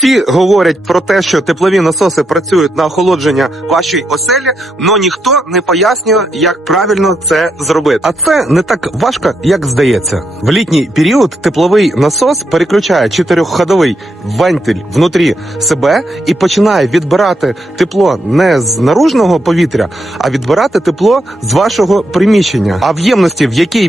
Всі говорять про те, що теплові насоси працюють на охолодження вашої оселі, але ніхто не пояснює, як правильно це зробити. А це не так важко, як здається. В літній період тепловий насос переключає чотирьохходовий вентиль внутрі себе і починає відбирати тепло не з наружного повітря, а відбирати тепло з вашого приміщення. А в ємності, в якій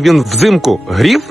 він взимку грів.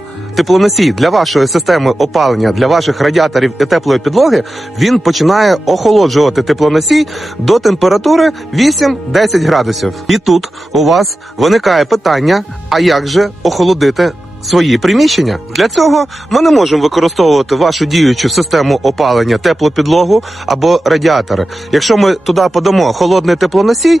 Теплоносій для вашої системи опалення, для ваших радіаторів і теплої підлоги, він починає охолоджувати теплоносій до температури 8-10 градусів. І тут у вас виникає питання: а як же охолодити? Свої приміщення для цього ми не можемо використовувати вашу діючу систему опалення, теплопідлогу або радіатори. Якщо ми туди подамо холодний теплоносій,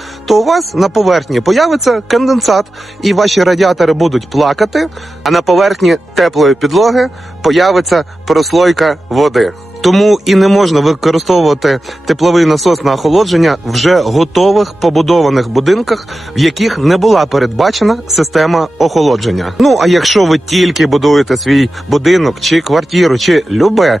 то у вас на поверхні появиться конденсат, і ваші радіатори будуть плакати. А на поверхні теплої підлоги появиться прослойка води. Тому і не можна використовувати тепловий насос на охолодження вже готових побудованих будинках, в яких не була передбачена система охолодження. Ну а якщо ви тільки будуєте свій будинок чи квартиру, чи любе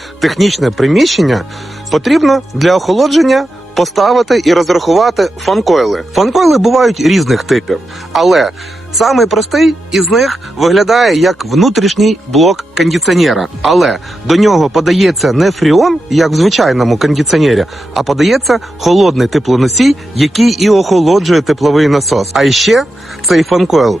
технічне приміщення, потрібно для охолодження поставити і розрахувати фанкойли. Фанкойли бувають різних типів, але Самий простий із них виглядає як внутрішній блок кондиціонера, але до нього подається не фріон, як в звичайному кондиціонері, а подається холодний теплоносій, який і охолоджує тепловий насос. А ще цей фанкойл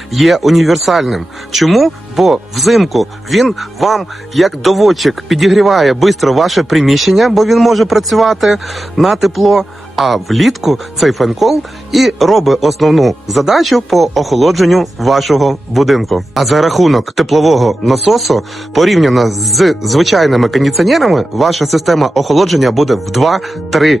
є універсальним. Чому? Бо взимку він вам як доводчик підігріває швидко ваше приміщення, бо він може працювати на тепло. А влітку цей фанкол і робить основну задачу по охолодженню вашого будинку. А за рахунок теплового насосу, порівняно з звичайними кондиціонерами, ваша система охолодження буде в 2-3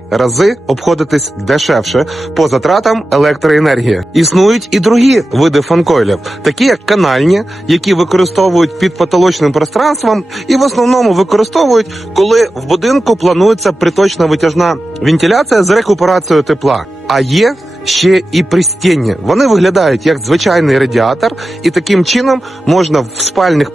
рази обходитись дешевше по затратам електроенергії. Існують і другі види фанкойлів, такі як канальні, які використовують під потолочним пространством, і в основному використовують, коли в будинку планується приточна витяжна вентиляція з рекуперацією тепла. А є ще і пристінні. Вони виглядають як звичайний радіатор, і таким чином можна в спальних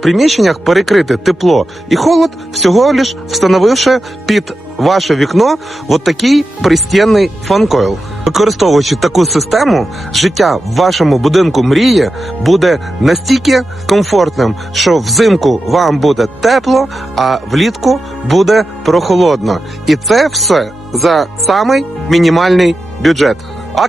приміщеннях перекрити тепло і холод, всього лиш встановивши під ваше вікно от такий пристінний фанкойл. Використовуючи таку систему, життя в вашому будинку мрії буде настільки комфортним, що взимку вам буде тепло, а влітку буде прохолодно. І це все за самий мінімальний бюджет. А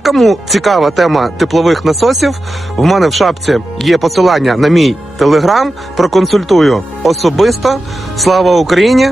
кому цікава тема теплових насосів, в мене в шапці є посилання на мій телеграм. Проконсультую особисто. Слава Україні!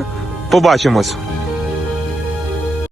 Побачимось!